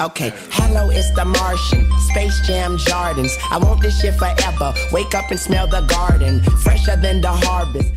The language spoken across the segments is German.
Okay, hello, it's the Martian. Space Jam Jardins. I want this shit forever. Wake up and smell the garden. Fresher than the harvest.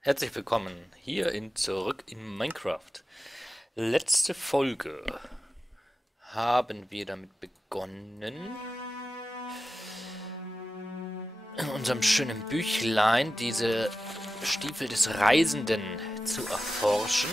Herzlich willkommen hier in zurück in Minecraft. Letzte Folge haben wir damit begonnen, in unserem schönen Büchlein diese Stiefel des Reisenden zu erforschen.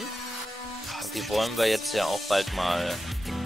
Die wollen wir jetzt ja auch bald mal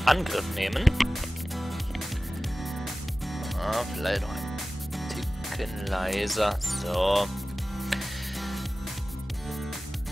Angriff nehmen. Ah, vielleicht noch ein Ticken leiser. So.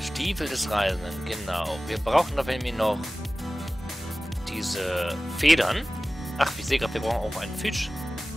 Stiefel des Reisenden, genau. Wir brauchen dafür nämlich noch diese Federn. Ach, ich sehe gerade, wir brauchen auch einen Fisch.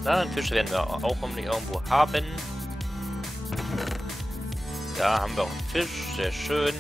Na, einen Fisch werden wir auch irgendwo haben. Da haben wir auch einen Fisch, sehr schön.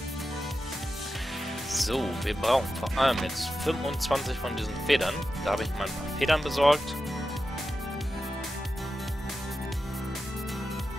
So, wir brauchen vor allem jetzt 25 von diesen Federn. Da habe ich mal ein paar Federn besorgt.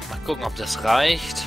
Mal gucken, ob das reicht.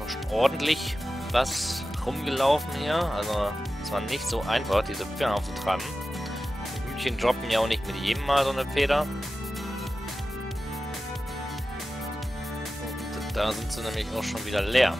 War schon ordentlich was rumgelaufen hier. Also, es war nicht so einfach, diese Federn aufzutragen. Die Hühnchen droppen ja auch nicht mit jedem Mal so eine Feder. Und da sind sie nämlich auch schon wieder leer.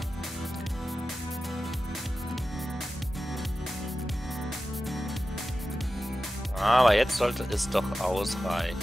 Aber jetzt sollte es doch ausreichen.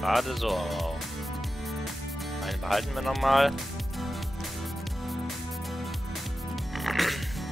Gerade so. Einen behalten wir nochmal.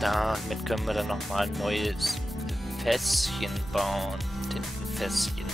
Damit können wir dann nochmal ein neues Fässchen bauen. Tintenfässchen.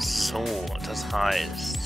So, das heißt...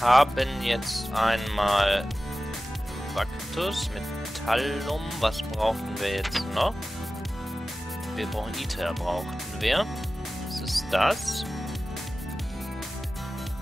haben jetzt einmal Vactus, Metallum. Was brauchen wir jetzt noch? Wir brauchen Iter, brauchten wir. Was ist das?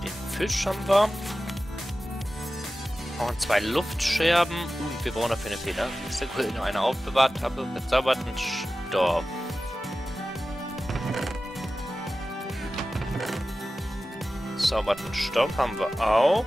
Den Fisch haben wir. Wir brauchen zwei Luftscherben und wir brauchen dafür eine Feder. Ist der cool, noch eine aufbewahrt habe. Verzauberten Stoff. Verzauberten Stoff haben wir auch.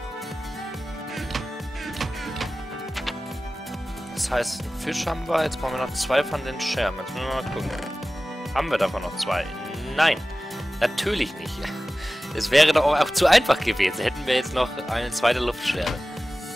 Das heißt, einen Fisch haben wir. Jetzt brauchen wir noch zwei von den Scherben. Jetzt müssen wir mal gucken. Haben wir davon noch zwei? Nein, natürlich nicht. Es wäre doch auch zu einfach gewesen. Hätten wir jetzt noch eine zweite Luftscherbe.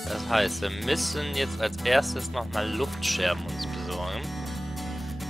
Das heißt, wir müssen jetzt als erstes nochmal Luftscherben uns besorgen.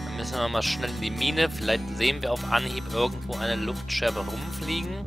Dann müssen wir mal schnell in die Mine. Vielleicht sehen wir auf Anhieb irgendwo eine Luftscherbe rumfliegen.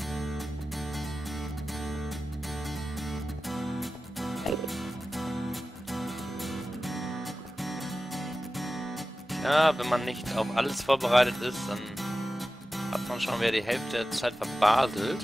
Ja, wenn man nicht auf alles vorbereitet ist, dann hat man schon wieder die Hälfte der Zeit verbaselt.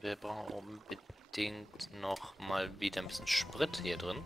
Wir brauchen unbedingt noch mal wieder ein bisschen Sprit hier drin.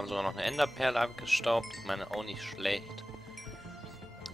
Haben sogar noch eine Enderperle abgestaubt. Ich meine, auch nicht schlecht.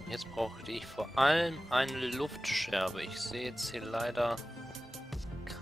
Jetzt brauchte ich vor allem eine Luftscherbe. Ich sehe jetzt hier leider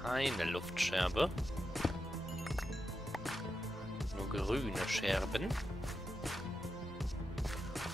keine Luftscherbe. Nur grüne Scherben.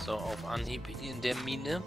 So, auf Anhieb in der Mine.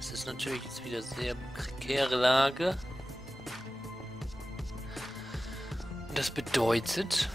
Es ist natürlich jetzt wieder sehr prekäre Lage. Das bedeutet,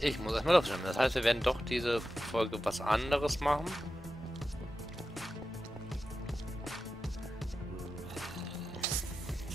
ich muss erstmal aufschreiben. Das heißt, wir werden doch diese Folge was anderes machen.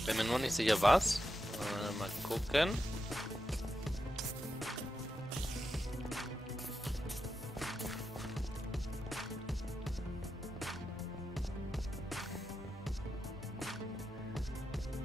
Bin mir nur nicht sicher was. Äh, mal gucken.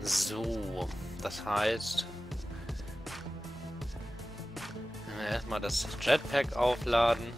So, das heißt, erstmal das Jetpack aufladen.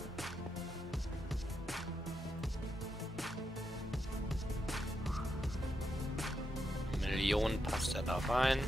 Millionen passt er da rein.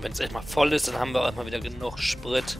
Wenn es erstmal voll ist, dann haben wir auch mal wieder genug Sprit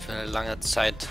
für eine lange Zeit.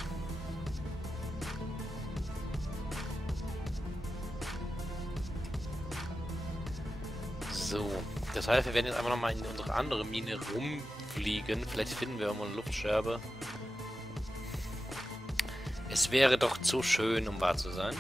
Das heißt, wir werden jetzt einfach nochmal in unsere andere Mine rumfliegen. Vielleicht finden wir irgendwo eine Luftscherbe. Es wäre doch zu schön, um wahr zu sein.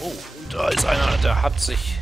Oh, und da ist einer, der hat sich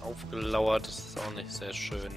aufgelauert. Das ist auch nicht sehr schön.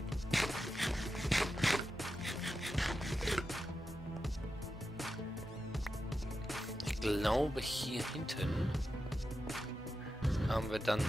Ich glaube, hier hinten haben wir dann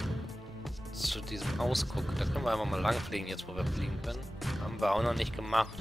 zu diesem Ausguck. Da können wir einfach mal lang fliegen, jetzt wo wir fliegen können. Haben wir auch noch nicht gemacht.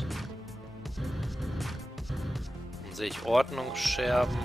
Dann sehe ich Ordnungsscherben.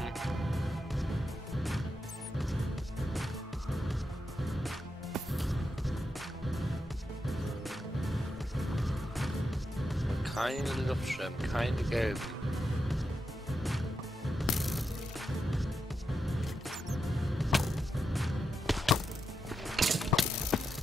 Keine Luftscherben, keine gelben.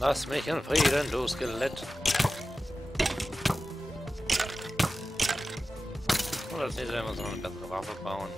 Lass mich in Frieden, du Skelett. Oder als nächstes werden wir so eine ganze Waffe bauen.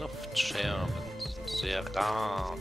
Luftscherben sind sehr rar.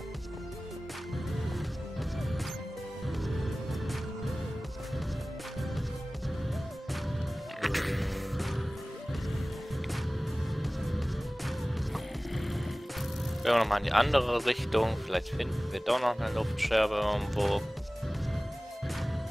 Gehen wir nochmal in die andere Richtung. Vielleicht finden wir doch noch eine Luftscherbe irgendwo.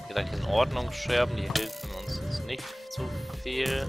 Wie gesagt, hier sind Ordnungsscherben, die helfen uns jetzt nicht zu viel.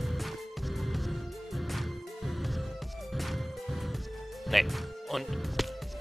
Ne. Und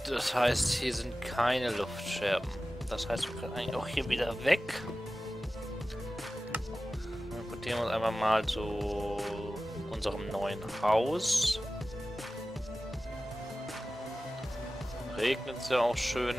das heißt, hier sind keine Luftscherben. Das heißt, wir können eigentlich auch hier wieder weg. Dann portieren wir uns einfach mal zu unserem neuen Haus. Regnet es ja auch schön.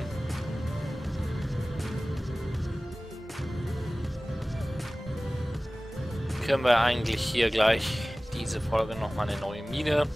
Können wir eigentlich hier gleich diese Folge nochmal eine neue Mine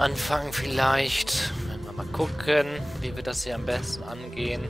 anfangen vielleicht. Wenn wir mal gucken, wie wir das hier am besten angehen.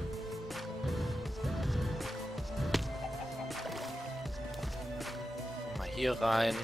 Mal hier rein.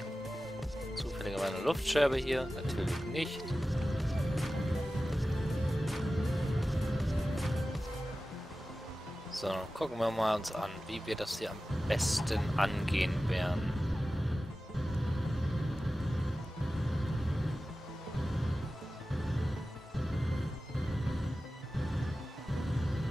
Zufälligerweise eine Luftscherbe hier. Natürlich nicht. So, gucken wir mal uns an, wie wir das hier am besten angehen werden.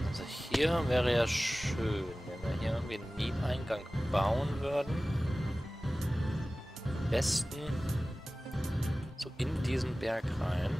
Also hier wäre ja schön, wenn wir hier irgendwie einen Mineneingang bauen würden. Am besten so in diesen Berg rein.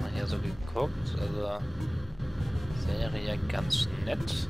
Mal hier so geguckt, also wäre ja ganz nett,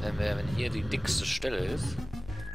wenn, wir, wenn hier die dickste Stelle ist,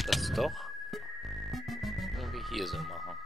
das doch irgendwie hier so machen.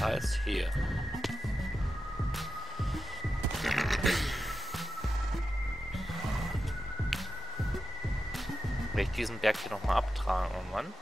Als hier. Will ich diesen Berg hier nochmal abtragen, oh Mann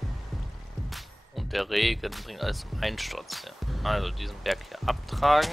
der Regen bringt alles zum Einsturz. Ja. Also diesen Berg hier abtragen.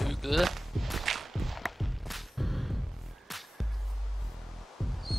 Den Hügel.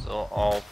So auf.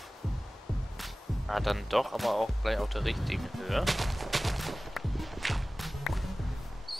Ah, dann doch, aber auch gleich auf der richtigen Höhe.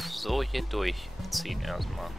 So hier durchziehen erstmal.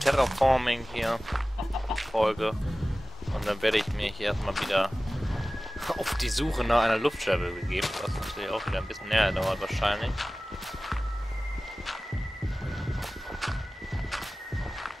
Terraforming hier Folge. Und dann werde ich mich erstmal wieder auf die Suche nach einer Luftscherbe begeben, was natürlich auch wieder ein bisschen näher dauert wahrscheinlich.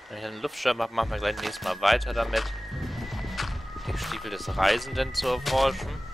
Wenn ich eine Luftscherbe habe, machen wir gleich nächstes Mal weiter damit, den Stiefel des Reisenden zu erforschen.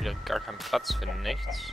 Wieder gar keinen Platz für nichts.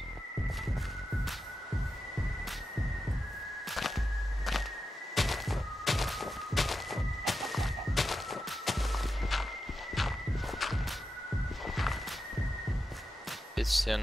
Bisschen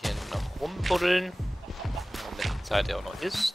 hier noch rumbuddeln. Zeit ja auch noch ist.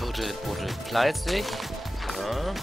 Buddel, buddel, fleißig. Ja.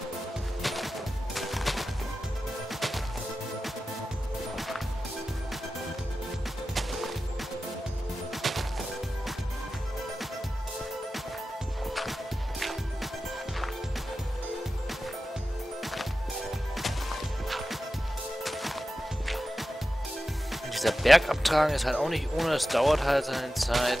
Dieser Bergabtragen ist halt auch nicht ohne, es dauert halt seine Zeit.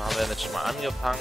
Haben wir jetzt schon mal angefangen,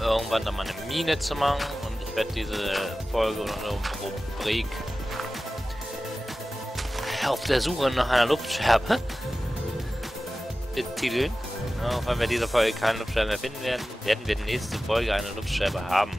irgendwann dann mal eine Mine zu machen und ich werde diese Folge oder Rubrik auf der Suche nach einer Luftscherbe betiteln. Auch wenn wir diese Folge keine Luftscherbe mehr finden werden, werden wir die nächste Folge eine Luftscherbe haben.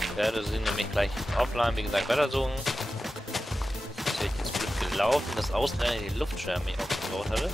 Ich werde sie nämlich gleich offline, wie gesagt, weiter suchen. Ist jetzt blöd gelaufen, dass ausgerechnet die Luftscherbe mich aufgebaut hatte.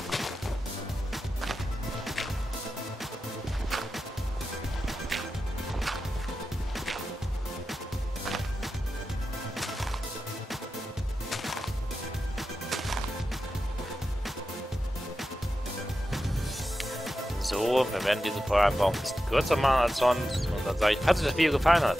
So, wir werden diese Folge einfach ein bisschen kürzer machen als sonst. Und dann sage ich, falls euch das Video gefallen hat,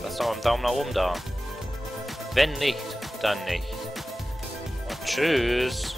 lasst doch einen Daumen nach oben da. Wenn nicht, dann nicht. Und tschüss.